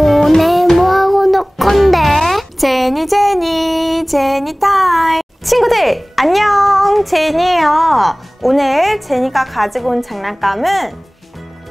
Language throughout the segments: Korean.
오늘 뭐하고 놀 건데? 제니 제니 제니 타임. 친구들 안녕. 제니예요. 오늘 제니가 가지고 온 장난감은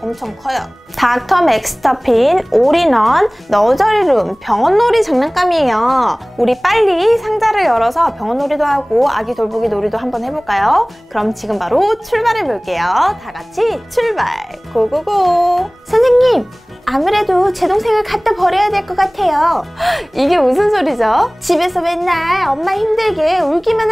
엄청 커요. 닥터 맥스터핀 all-in-one nursery room 병원놀이 장난감이에요. 우리 빨리 상자를 열어서 병원놀이도 하고 아기 돌보기 놀이도 한번 해볼까요? 그럼 지금 바로 출발해 볼게요. 다 같이 출발. 고고고. 선생님 아무래도 제 동생을 갖다 버려야 될 것 같아요. 이게 무슨 소리죠? 집에서 맨날 엄마 힘들게 울기만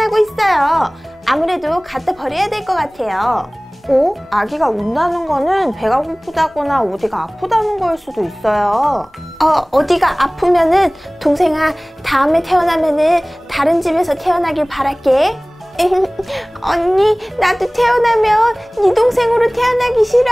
하고 있어요. 아무래도 갖다 버려야 될 것 같아요. 오? 아기가 운다는 거는 배가 고프다거나 어디가 아프다는 거일 수도 있어요. 어, 어디가 아프면은 동생아 다음에 태어나면은 다른 집에서 태어나길 바랄게. 언니 나도 태어나면 네 동생으로 태어나기 싫어.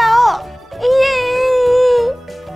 예.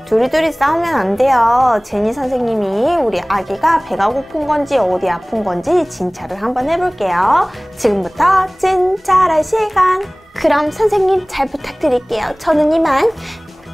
둘이둘이 싸우면 안 돼요. 제니 선생님이 우리 아기가 배가 고픈 건지 어디 아픈 건지 진찰을 한번 해볼게요. 지금부터 진찰할 시간. 그럼 선생님 잘 부탁드릴게요. 저는 이만.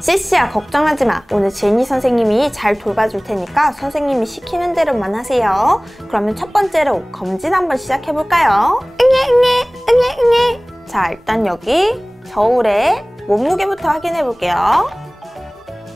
씨씨야 걱정하지 마. 오늘 제니 선생님이 잘 돌봐줄 테니까 선생님이 시키는 대로만 하세요. 그러면 첫 번째로 검진 한번 시작해볼까요? 응애 응애 응애 응애 자 일단 여기 저울에 몸무게부터 확인해볼게요.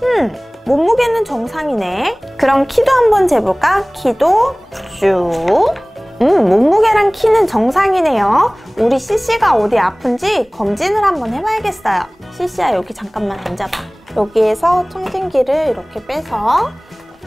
음, 몸무게는 정상이네. 그럼 키도 한번 재볼까? 키도 쭉. 음, 몸무게랑 키는 정상이네요. 우리 CC가 어디 아픈지 검진을 한번 해봐야겠어요. CC야, 여기 잠깐만 앉아봐. 여기에서 청진기를 이렇게 빼서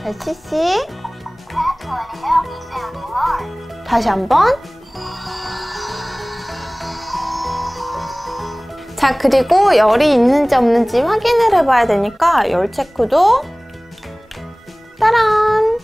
자, CC 다시 한번 자 그리고 열이 있는지 없는지 확인을 해봐야 되니까 열 체크도 따란.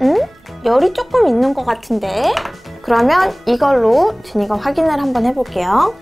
응? 열이 조금 있는 것 같은데. 그러면 이걸로 제니가 확인을 한번 해볼게요.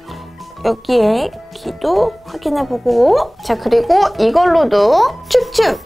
여기에 키도 확인해보고. 자 그리고 이걸로도 축축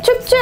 축축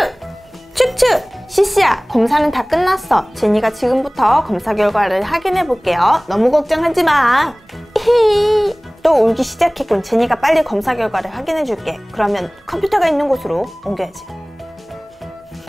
축축. 시시야 검사는 다 끝났어. 제니가 지금부터 검사 결과를 확인해볼게요. 너무 걱정하지 마. 히히 또 울기 시작했군. 제니가 빨리 검사 결과를 확인해 줄게. 그러면 컴퓨터가 있는 곳으로 옮겨야지.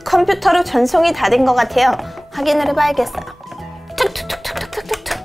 컴퓨터로 전송이 다 된 것 같아요. 확인을 해봐야겠어요. 툭툭툭툭툭툭툭.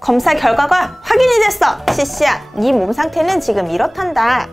검사 결과가 확인이 됐어. 시시야, 네 몸 상태는 지금 이렇단다.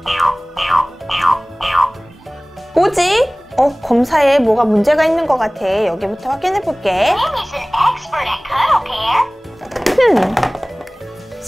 뭐지? 어, 검사에 뭐가 문제가 있는 것 같아. 여기부터 확인해 볼게.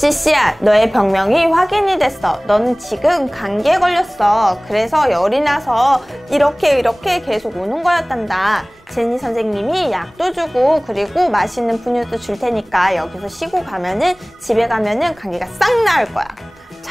흠. 시시야, 너의 병명이 확인이 됐어. 너는 지금 감기에 걸렸어. 그래서 열이 나서 이렇게 이렇게 계속 오는 거였단다. 제니 선생님이 약도 주고 그리고 맛있는 분유도 줄 테니까 여기서 쉬고 가면은 집에 가면은 감기가 싹 나을 거야.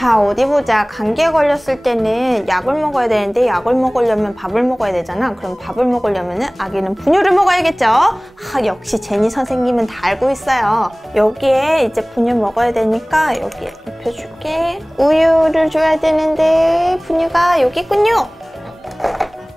자 어디 보자. 감기에 걸렸을 때는 약을 먹어야 되는데 약을 먹으려면 밥을 먹어야 되잖아. 그럼 밥을 먹으려면 아기는 분유를 먹어야겠죠? 아, 역시 제니 선생님은 다 알고 있어요. 여기에 이제 분유 먹어야 되니까 여기에 입혀줄게. 우유를 줘야 되는데 분유가 여기 있군요.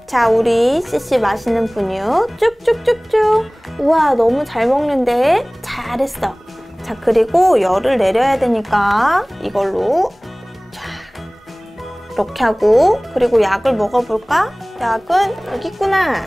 자 우리 씨씨 맛있는 분유. 쭉쭉쭉쭉. 우와 너무 잘 먹는데? 잘했어. 자 그리고 열을 내려야 되니까 이걸로 이렇게 하고 그리고 약을 먹어볼까? 약은 여기 있구나.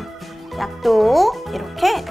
약도 이렇게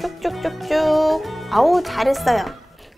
쭉쭉쭉쭉. 아우 잘했어요.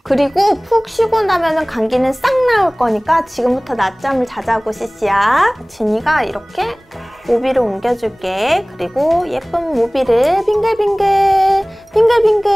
그리고 푹 쉬고 나면 감기는 싹 나올 거니까 지금부터 낮잠을 자자고 씨씨야. 진이가 이렇게 모비를 옮겨줄게. 그리고 예쁜 모비를 빙글빙글 빙글빙글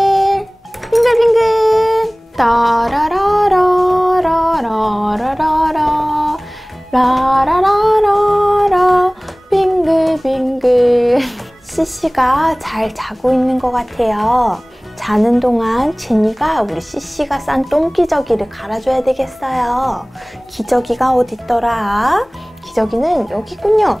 CC가 잘 자고 있는 것 같아요. 자는 동안 제니가 우리 CC가 싼 똥기저귀를 갈아줘야 되겠어요. 기저귀가 어딨더라? 기저귀는 여기 있군요.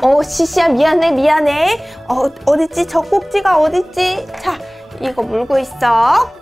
어 CC야 미안해 미안해. 어, 어딨지? 저 꼭지가 어딨지? 자 이거 물고 있어.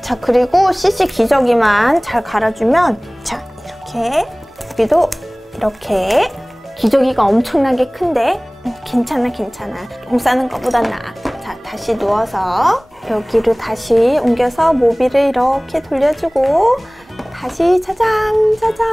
자 그리고 CC 기저귀만 잘 갈아주면 자 이렇게 여기도 이렇게 기저귀가 엄청나게 큰데? 음, 괜찮아 괜찮아. 똥 싸는 것보다 나아 자 다시 누워서 여기를 다시 옮겨서 모비를 이렇게 돌려주고 다시 자장 자장.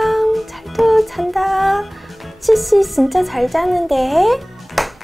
잘도 잔다. 치씨 진짜 잘 자는데?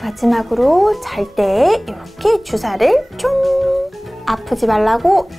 마지막으로 잘 때 이렇게 주사를 총 아프지 말라고.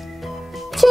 칭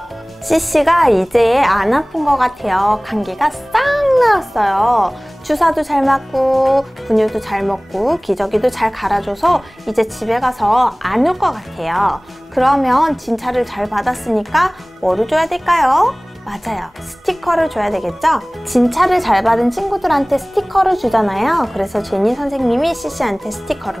CC가 이제 안 아픈 것 같아요. 감기가 싹 나았어요. 주사도 잘 맞고 분유도 잘 먹고 기저귀도 잘 갈아줘서 이제 집에 가서 안올것 같아요. 그러면 진찰을 잘 받았으니까 뭐를 줘야 될까요? 맞아요. 스티커를 줘야 되겠죠? 진찰을 잘 받은 친구들한테 스티커를 주잖아요. 그래서 제니 선생님이 CC한테 스티커를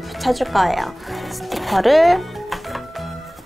붙여줄 거예요. 스티커를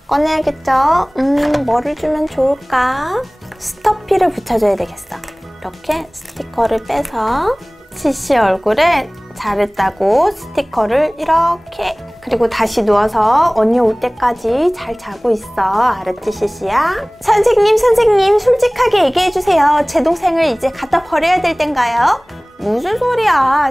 꺼내야겠죠? 음, 뭐를 주면 좋을까? 스토피를 붙여줘야 되겠어. 이렇게 스티커를 빼서 CC 얼굴에 잘했다고 스티커를 이렇게 그리고 다시 누워서 언니 올 때까지 잘 자고 있어. 알았지, CC야? 선생님, 선생님, 솔직하게 얘기해주세요. 제 동생을 이제 갖다 버려야 될 땐가요? 무슨 소리야.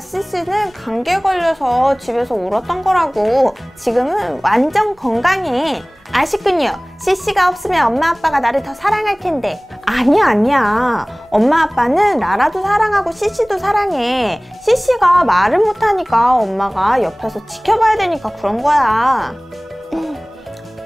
CC는 감기에 걸려서 집에서 울었던 거라고. 지금은 완전 건강해. 아쉽군요. CC가 없으면 엄마 아빠가 나를 더 사랑할 텐데. 아니야, 아니야. 엄마 아빠는 나라도 사랑하고 CC도 사랑해. CC가 말을 못하니까 엄마가 옆에서 지켜봐야 되니까 그런 거야. 음,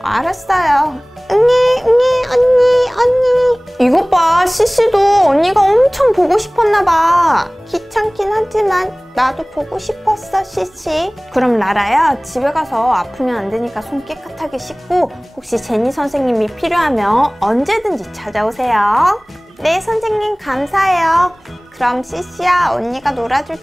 알았어요. 응애, 응애, 언니, 언니. 이것 봐, CC도 언니가 엄청 보고 싶었나 봐. 귀찮긴 하지만 나도 보고 싶었어, CC. 그럼 라라야, 집에 가서 아프면 안 되니까 손 깨끗하게 씻고 혹시 제니 선생님이 필요하면 언제든지 찾아오세요. 네, 선생님 감사해요. 그럼 Cece야 언니가 놀아줄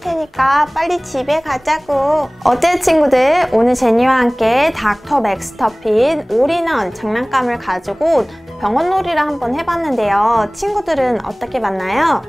테니까 빨리 집에 가자고 어때 친구들 오늘 제니와 함께 닥터 맥스터핀 올인원 장난감을 가지고 병원 놀이를 한번 해봤는데요 친구들은 어떻게 봤나요?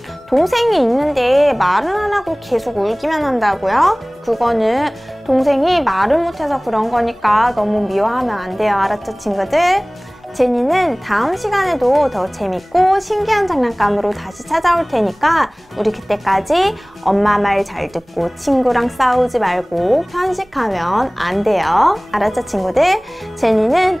동생이 있는데 말은 안 하고 계속 울기만 한다고요? 그거는 동생이 말을 못해서 그런 거니까 너무 미워하면 안 돼요 알았죠 친구들? 제니는 다음 시간에도 더 재밌고 신기한 장난감으로 다시 찾아올 테니까 우리 그때까지 엄마 말 잘 듣고 친구랑 싸우지 말고 편식하면 안 돼요. 알았죠 친구들? 제니는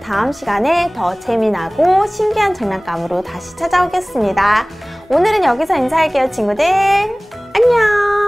다음 시간에 더 재미나고 신기한 장난감으로 다시 찾아오겠습니다. 오늘은 여기서 인사할게요 친구들. 안녕!